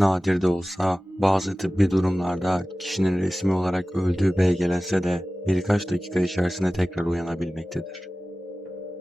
Nadir de olsa bazı tıbbi durumlarda kişinin resmi olarak öldüğü belgelense de birkaç dakika içerisinde tekrar uyanabilmektedir.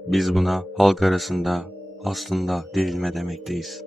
Biz buna halk arasında aslında dirilme demekteyiz.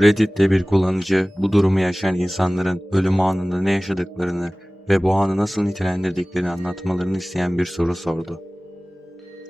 Reddit'te bir kullanıcı bu durumu yaşayan insanların ölüm anında ne yaşadıklarını ve bu anı nasıl nitelendirdiklerini anlatmalarını isteyen bir soru sordu.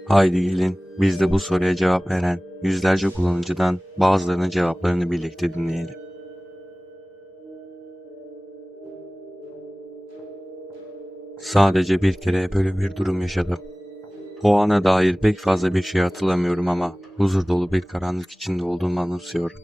Haydi gelin biz de bu soruya cevap veren yüzlerce kullanıcıdan bazılarının cevaplarını birlikte dinleyelim. Sadece bir kere böyle bir durum yaşadım. O ana dair pek fazla bir şey hatırlamıyorum ama huzur dolu bir karanlık içinde olduğumu anımsıyorum.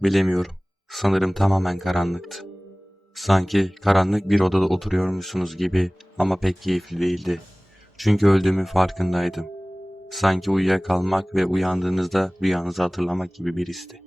Bilemiyorum. Sanırım tamamen karanlıktı. Sanki karanlık bir odada oturuyormuşsunuz gibi ama pek keyifli değildi. Çünkü öldüğümün farkındaydım. Sanki uyuyakalmak ve uyandığınızda rüyanızı hatırlamak gibi bir histi.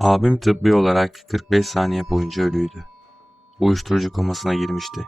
Abim tıbbi olarak 45 saniye boyunca ölüydü. Uyuşturucu komasına girmişti.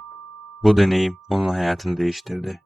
Bu deneyim onun hayatını değiştirdi.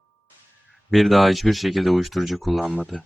Bir daha hiçbir şekilde uyuşturucu kullanmadı.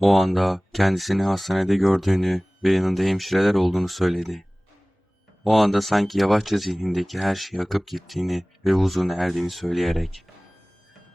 O anda kendisini hastanede gördüğünü ve yanında hemşireler olduğunu söyledi. O anda sanki yavaşça zihnindeki her şey akıp gittiğini ve huzuruna erdiğini söyleyerek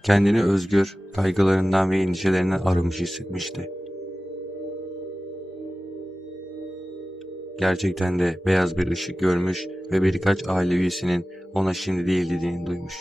kendini özgür, kaygılarından ve endişelerinden arınmış hissetmişti. Gerçekten de beyaz bir ışık görmüş ve birkaç aile üyesinin ona şimdi değil dediğini duymuş.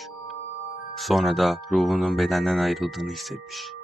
Sonra da ruhunun bedenden ayrıldığını hissetmiş.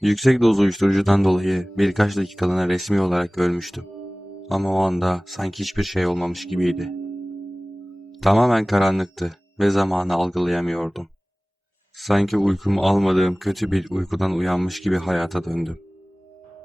Yüksek doz uyuşturucudan dolayı birkaç dakikalığına resmi olarak ölmüştüm. Ama o anda sanki hiçbir şey olmamış gibiydi. Tamamen karanlıktı ve zamanı algılayamıyordum. Sanki uykumu almadığım kötü bir uykudan uyanmış gibi hayata döndüm.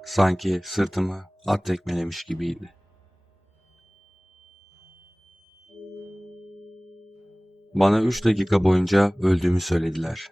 Sanki sırtımı at tekmelemiş gibiydi. Bana üç dakika boyunca öldüğümü söylediler.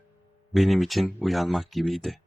Benim için uyanmak gibiydi.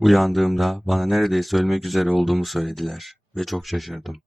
Uyandığımda bana neredeyse ölmek üzere olduğumu söylediler ve çok şaşırdım.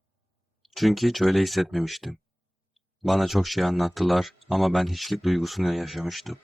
Çünkü hiç öyle hissetmemiştim. Bana çok şey anlattılar ama ben hiçlik duygusunu yaşamıştım.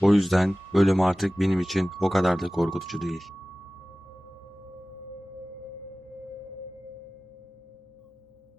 O yüzden ölüm artık benim için o kadar da korkutucu değil.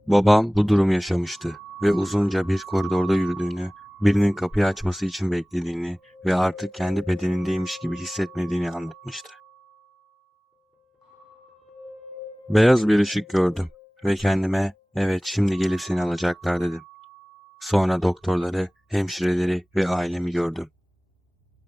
Babam bu durumu yaşamıştı ve uzunca bir koridorda yürüdüğünü, birinin kapıyı açması için beklediğini ve artık kendi bedenindeymiş gibi hissetmediğini anlatmıştı. Beyaz bir ışık gördüm ve kendime evet şimdi gelip seni alacaklar dedim. Sonra doktorları, hemşireleri ve ailemi gördüm.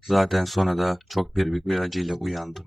Zaten sonra da çok bir büyük bir acıyla uyandım.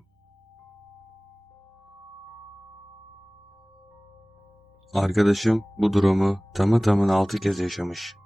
Arkadaşım bu durumu tamı tamına altı kez yaşamış.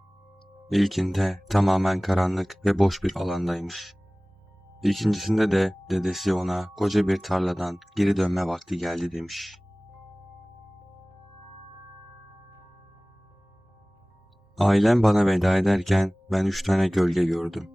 İlkinde tamamen karanlık ve boş bir alandaymış. İkincisinde de dedesi ona koca bir tarladan geri dönme vakti geldi demiş. Ailem bana veda ederken ben üç tane gölge gördüm.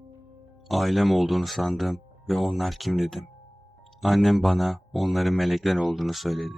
Ailem olduğunu sandım ve onlar kim dedim. Annem bana onların melekler olduğunu söyledi.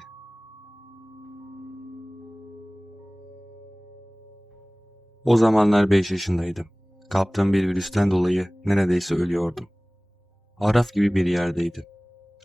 O zamanlar 5 yaşındaydım. Kaptığım bir virüsten dolayı neredeyse ölüyordum. Araf gibi bir yerdeydim.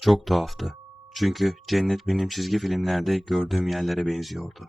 Çok tuhaftı. Çünkü cennet benim çizgi filmlerde gördüğüm yerlere benziyordu.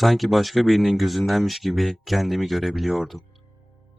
Sanki başka birinin gözündenmiş gibi kendimi görebiliyordum.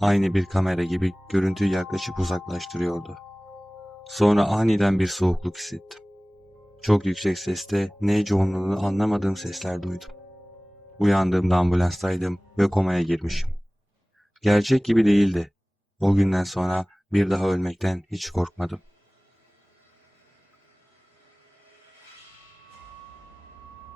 Aynı bir kamera gibi görüntüyü yaklaşıp uzaklaştırıyordu. Sonra aniden bir soğukluk hissettim. Çok yüksek seste ne yoğunluğunu anlamadığım sesler duydum. Uyandığımda ambulanstaydım ve komaya girmişim. Gerçek gibi değildi. O günden sonra bir daha ölmekten hiç korkmadım.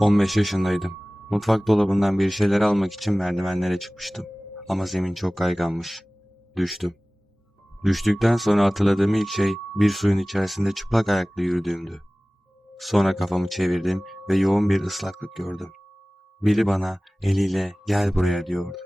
On beş yaşındaydım. Mutfak dolabından bir şeyler almak için merdivenlere çıkmıştım. Ama zemin çok kayganmış. Düştüm. Düştükten sonra hatırladığım ilk şey bir suyun içerisinde çıplak ayakla yürüdüğümdü. Sonra kafamı çevirdim ve yoğun bir ıslaklık gördüm. Biri bana eliyle gel buraya diyordu.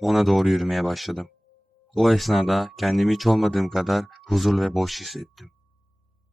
Ona doğru yürümeye başladım. O esnada kendimi hiç olmadığım kadar huzurlu ve boş hissettim.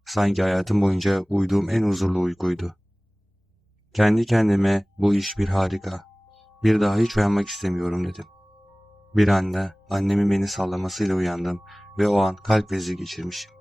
Sanki hayatım boyunca uyuduğum en huzurlu uykuydu. Kendi kendime bu iş bir harika. Bir daha hiç uyanmak istemiyorum dedim. Bir anda annemin beni sallamasıyla uyandım ve o an kalp krizi geçirmişim.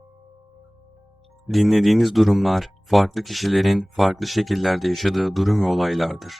Dinlediğiniz durumlar farklı kişilerin farklı şekillerde yaşadığı durum ve olaylardır.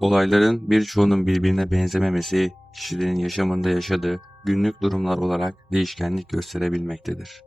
Olayların birçoğunun birbirine benzememesi kişilerin yaşamında yaşadığı günlük durumlar olarak değişkenlik gösterebilmektedir.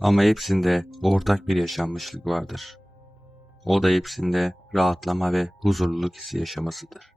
Ama hepsinde ortak bir yaşanmışlık vardır. O da hepsinde rahatlama ve huzurluluk hissi yaşamasıdır.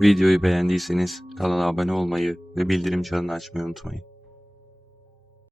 Videoyu beğendiyseniz kanala abone olmayı ve bildirim çanını açmayı unutmayın.